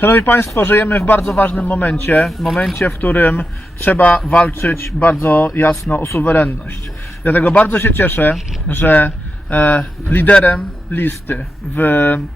Szanowni Państwo, żyjemy w bardzo ważnym momencie, w momencie, w którym trzeba walczyć bardzo jasno o suwerenność. Dlatego bardzo się cieszę, że e, liderem listy w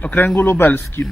okręgu lubelskim,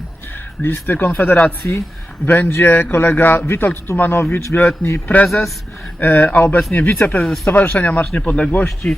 listy Konfederacji, będzie kolega Witold Tumanowicz, wieloletni prezes, e, a obecnie wiceprezes Stowarzyszenia Marsz Niepodległości,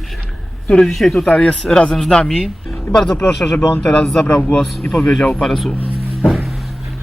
który dzisiaj tutaj jest razem z nami. I bardzo proszę, żeby on teraz zabrał głos i powiedział parę słów.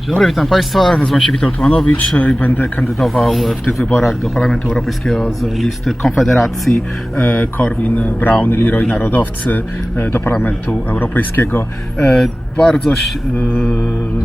Dzień dobry, witam Państwa. Nazywam się Witold Tumanowicz i będę kandydował w tych wyborach do Parlamentu Europejskiego z listy Konfederacji e, Korwin, Brown, Leroy Narodowcy e, do Parlamentu Europejskiego. E, Bardzo,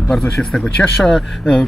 bardzo się z tego cieszę.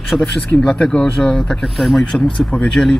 Przede wszystkim dlatego, że tak jak tutaj moi przedmówcy powiedzieli,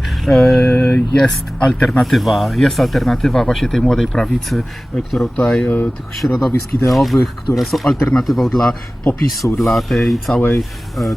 jest alternatywa. Jest alternatywa właśnie tej młodej prawicy, którą tutaj, tych środowisk ideowych, które są alternatywą dla popisu, dla tej całej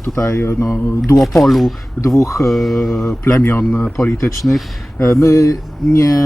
tutaj e, no, duopolu dwóch e, plemion politycznych. E, My nie,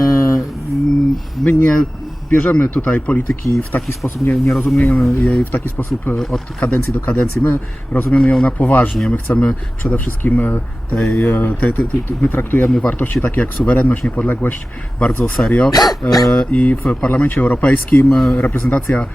my nie bierzemy tutaj polityki w taki sposób, nie, nie rozumiemy jej w taki sposób e, od kadencji do kadencji. My rozumiemy ją na poważnie. My chcemy przede wszystkim e, tej, tej, tej, tej my traktujemy wartości takie jak suwerenność, niepodległość bardzo serio E, i w Parlamencie Europejskim reprezentacja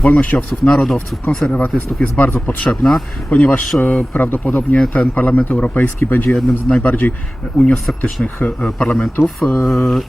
wolnościowców, narodowców, konserwatystów jest bardzo potrzebna, ponieważ prawdopodobnie ten Parlament Europejski będzie jednym z najbardziej uniosceptycznych parlamentów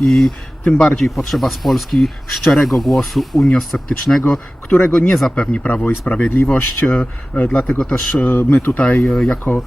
i tym bardziej potrzeba z Polski szczerego głosu uniosceptycznego, którego nie zapewni Prawo i Sprawiedliwość. E, e, Dlatego też e, my tutaj jako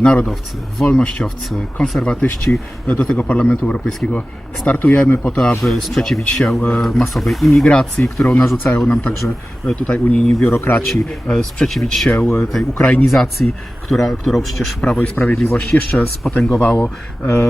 narodowcy, wolnościowcy, konserwatyści do tego Parlamentu Europejskiego startujemy po to, aby sprzeciwić się masowej imigracji, którą narzucają nam także tutaj unijni biurokraci, sprzeciwić się tej ukrainizacji, która, którą przecież Prawo i Sprawiedliwość jeszcze spotęgowało.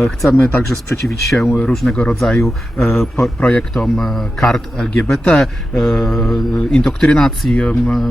Chcemy także sprzeciwić się różnego rodzaju projektom e, kart LGBT, e, indoktrynacji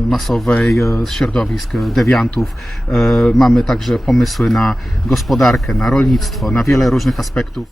masowej e, z środowisk e, dewiantów. E, Mamy także pomysły na gospodarkę, na rolnictwo, na wiele różnych aspektów.